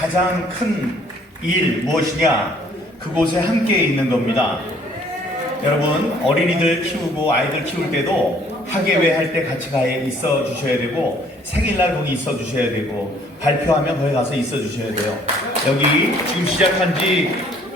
가장 큰 일 무엇이냐? 그곳에 함께 있는 겁니다. 여러분 어린이들 키우고 아이들 키울 때도 학예회 할 때 같이 가 있어 주셔야 되고 생일날 거기 있어 주셔야 되고 발표하면 거기 가서 있어 주셔야 돼요. 여기 지금 시작한 지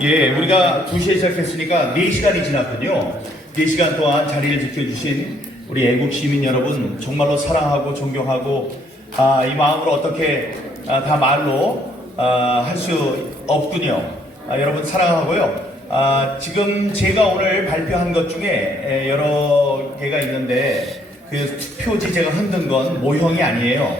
예, 우리가 2시에 시작했으니까 4시간이 지났군요. 4시간 동안 자리를 지켜주신 우리 애국 시민 여러분 정말로 사랑하고 존경하고 아, 이 마음으로 어떻게 아, 다 말로 아, 할수 없군요. 아, 여러분 사랑하고요. 아, 지금 제가 오늘 발표한 것 중에 에, 여러 개가 있는데 그 투표지 제가 흔든 건 모형이 아니에요.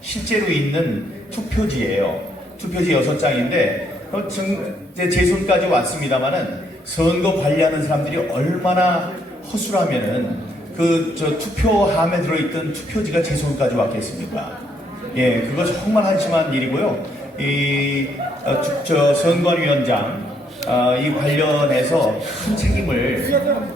실제로 있는 투표지예요. 투표지 여섯 장인데 어, 지금 이제 제 손까지 왔습니다만은 선거 관리하는 사람들이 얼마나 허술하면은 그 저 투표함에 들어있던 투표지가 제 손까지 왔겠습니까? 예, 그거 정말 한심한 일이고요. 이, 어, 주- 저, 선관위원장, 어, 이 관련해서 큰 책임을,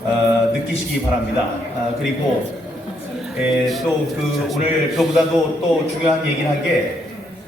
어, 느끼시기 바랍니다. 아, 그리고, 예, 또 그, 오늘 그보다도 또 중요한 얘기를 한 게,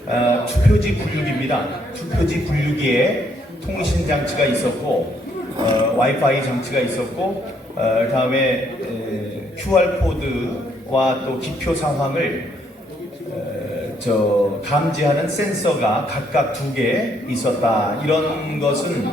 어, 투표지 분류기입니다. 투표지 분류기에 통신 장치가 있었고, 어, 와이파이 장치가 있었고, 어, 다음에 QR 코드와 또 기표 상황을 어, 저 감지하는 센서가 각각 두 개 있었다. 이런 것은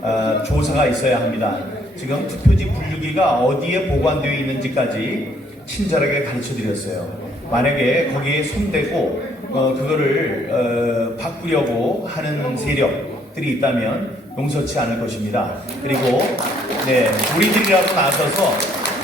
어, 조사가 있어야 합니다. 지금 투표지 분류기가 어디에 보관되어 있는지까지 친절하게 가르쳐 드렸어요. 만약에 거기에 손대고 어, 그거를 어, 바꾸려고 하는 세력들이 있다면 용서치 않을 것입니다. 그리고 네, 우리들이라도 나서서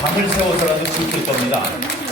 밤을 새워서라도 지킬 겁니다.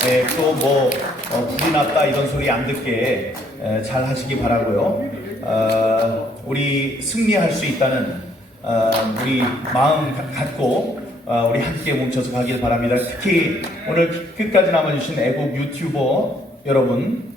네, 또뭐 어, 불이 났다 이런 소리 안 듣게 에, 잘 하시기 바라고요. 어, 우리 승리할 수 있다는 어, 우리 마음 가- 갖고 어, 우리 함께 뭉쳐서 가길 바랍니다. 특히 오늘 끝까지 남아주신 애국 유튜버 여러분,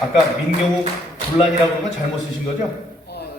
아까 민경욱 분란이라고 그러면 잘못 쓰신 거죠?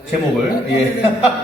제목을 예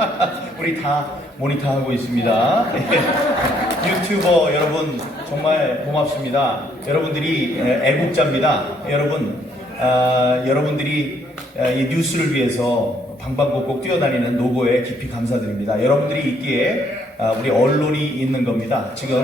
우리 다 모니터하고 있습니다. 예. 유튜버 여러분 정말 고맙습니다. 여러분들이 에, 애국자입니다. 여러분 아, 여러분들이 아, 이 뉴스를 위해서 방방곡곡 뛰어다니는 노고에 깊이 감사드립니다. 여러분들이 있기에 아, 우리 언론이 있는 겁니다. 지금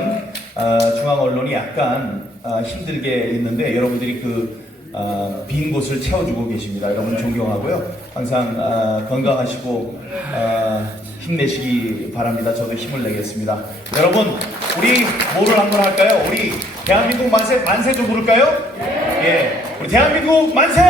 아, 중앙 언론이 약간 아, 힘들게 있는데 여러분들이 그 아, 빈 곳을 채워주고 계십니다. 여러분 존경하고요. 항상 아, 건강하시고 아, 힘내시기 바랍니다. 저도 힘을 내겠습니다. 여러분 우리 뭐를 한번 할까요? 우리 대한민국 만세 만세 좀 부를까요? 예. 예, 우리 대한민국 만세!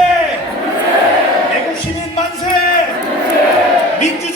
애국 시민 만세! 민주